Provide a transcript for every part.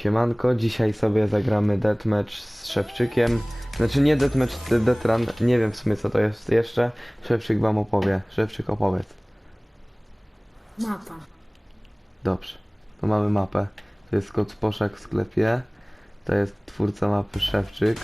Siemanko, dzisiaj sobie zagramy deathmatch z Szewczykiem. Znaczy nie deathmatch, ty- death run, nie wiem w sumie co to jest jeszcze. Szewczyk wam opowie. Szewczyk opowiedz. Mapa. Dobrze. To mamy mapę. To jest kod Poszak w sklepie. To jest twórca mapy Szewczyk.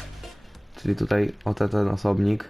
Czyli tutaj oto ten osobnik.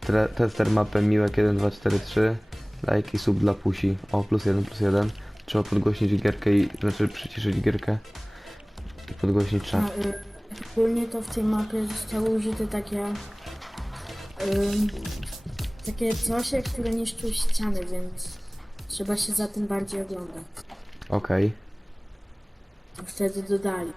Tre tester mapę Miłek 1243. Like i sub dla pusi. O, plus jeden, plus jeden. Trzeba podgłośnić gierkę i... Znaczy przyciszyć gierkę. I podgłośnić A, czat. y, ogólnie to w tej mapie zostały użyte takie... ym, takie coś, które niszczą ściany, więc trzeba się za tym bardziej oglądać. Okej. Wtedy dodali.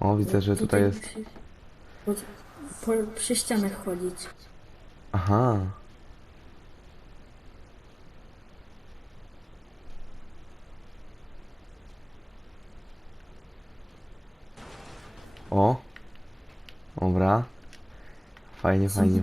O, widzę, że tutaj jest... po, po, przy ścianach chodzić. Aha. O. Dobra. Fajnie, fajnie,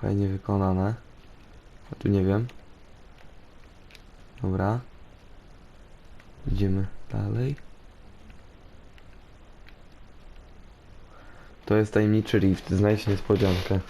fajnie wykonane. A tu nie wiem. Dobra. Idziemy dalej. To jest tajemniczy rift. Znajdź niespodziankę.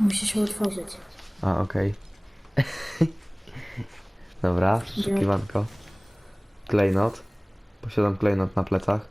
Musi się otworzyć. A, okej. Dobra, przeszukiwanko. Klejnot. Posiadam klejnot na plecach.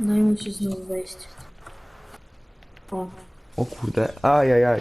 No i musi znowu wejść. O, O kurde, ajajaj.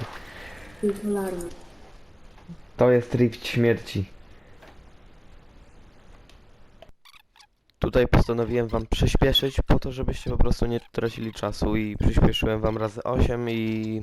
To jest rift śmierci. Tutaj postanowiłem wam przyspieszyć po to, żebyście po prostu nie tracili czasu i przyspieszyłem wam razy 8 i...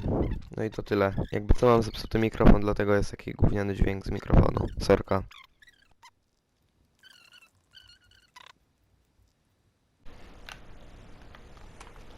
No i to tyle. Jakby co mam zepsuty mikrofon, dlatego jest taki gówniany dźwięk z mikrofonu. Sorka.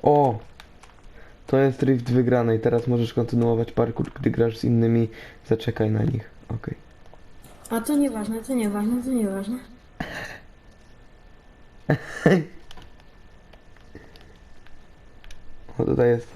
O! To jest rift wygrany i teraz możesz kontynuować parkour, gdy grasz z innymi. Zaczekaj na nich. Okej. A to nieważne, to nieważne, to nieważne. O, tutaj jest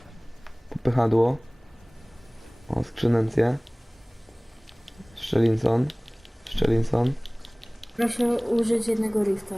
popychadło. O, skrzynencje. Szczelinson. Szczelinson. Proszę użyć jednego rifta.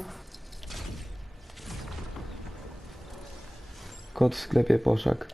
Kot w sklepie poszak.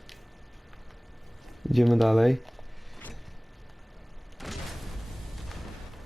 Idziemy dalej.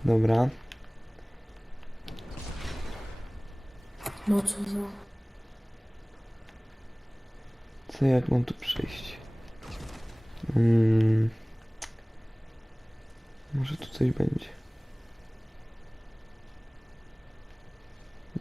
Dobra. No co za... Co jak mam tu przejść? Mm. Może tu coś będzie.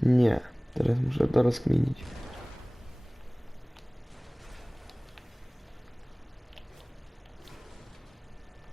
Nie. Teraz muszę to rozkminić.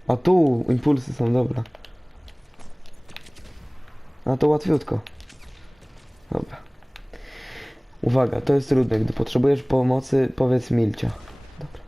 A tu impulsy są, dobra. A to łatwiutko. Dobra. Uwaga, to jest trudne. Gdy potrzebujesz pomocy, powiedz Milcia. Dobra.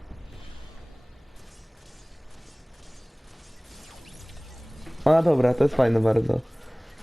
A dobra, to jest fajne bardzo.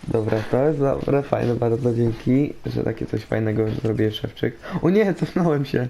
Dobra, to jest dobre, fajne bardzo, dzięki, że takie coś fajnego zrobiłeś, Szewczyk. O nie, cofnąłem się.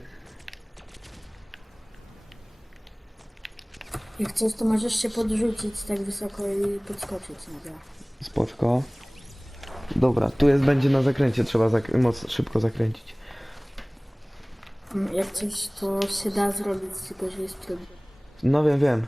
Jak coś, to możesz się podrzucić tak wysoko i podskoczyć nagle. Spoczko. Dobra, tu jest, będzie na zakręcie, trzeba zak moc szybko zakręcić. Jak coś, to się da zrobić, tylko że jest trudno. No wiem, wiem.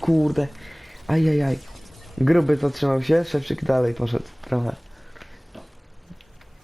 Kurde. Ajajaj. Gruby zatrzymał się, szewczyk dalej poszedł trochę.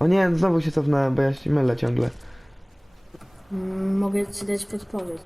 O nie, znowu się cofnąłem, bo ja się mylę ciągle. Mm, Mogę ci dać podpowiedź,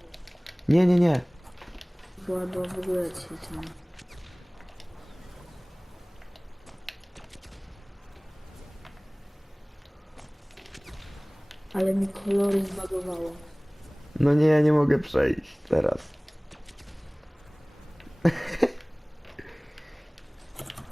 Nie, nie, nie. albo w ogóle ci tam... Ale mi kolory zbagowało. No nie, nie mogę przejść teraz.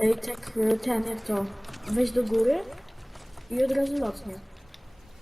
Ej, tak y, ten, jak to? Weź do góry i od razu lotnie.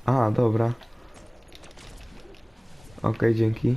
A, dobra. Okej, dzięki.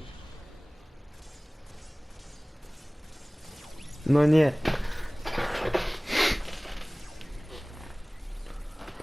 No nie.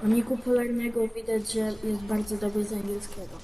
O Polarnego widać, że jest bardzo dobry z angielskiego.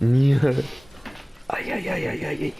Nie. Ajajajajajajaj.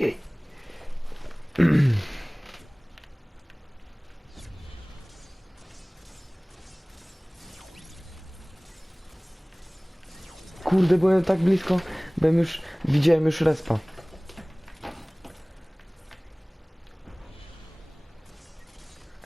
Kurde, byłem tak blisko, byłem już, widziałem już respa.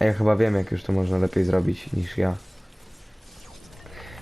A ja chyba wiem, jak już to można lepiej zrobić niż ja.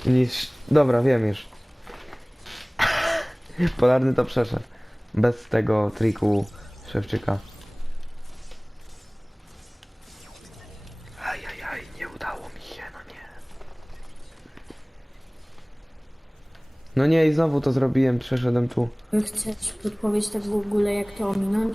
Niż... Dobra, wiem już. Polarny to przeszedł. Bez tego triku Szewczyka. Ajajaj, nie udało mi się, no nie. No nie, i znowu to zrobiłem, przeszedłem tu. Chcesz podpowiedź tak w ogóle, jak to ominąć?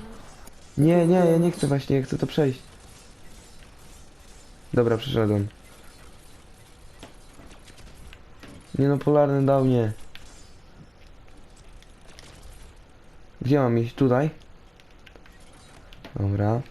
Nie, nie, ja nie chcę właśnie, ja chcę to przejść. Dobra, przeszedłem. Nie no, polarny dał nie. Gdzie mam iść? Tutaj? Dobra.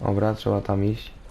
Dobra, trzeba tam iść.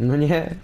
No nie.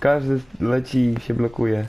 Każdy leci i się blokuje.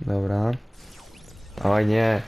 Dobra. Oj nie.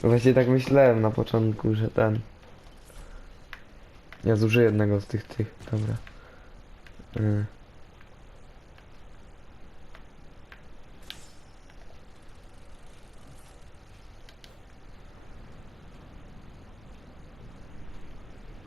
Właśnie tak myślałem na początku, że ten. Ja zużyję jednego z tych tych. Dobra. Y.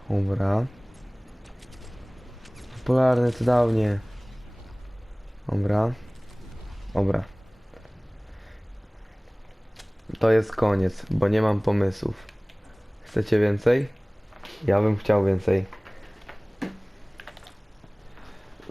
Dobra. Polarny to dał. Dobra. Dobra. To jest koniec, bo nie mam pomysłów. Chcecie więcej? Ja bym chciał więcej.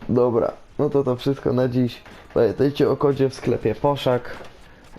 Dobra, no to to wszystko na dziś. Pamiętajcie o kodzie w sklepie Poszak.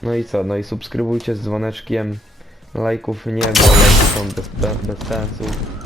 No i co? No i subskrybujcie z dzwoneczkiem. Lajków nie, bo lajki są bez, bez, bez sensu.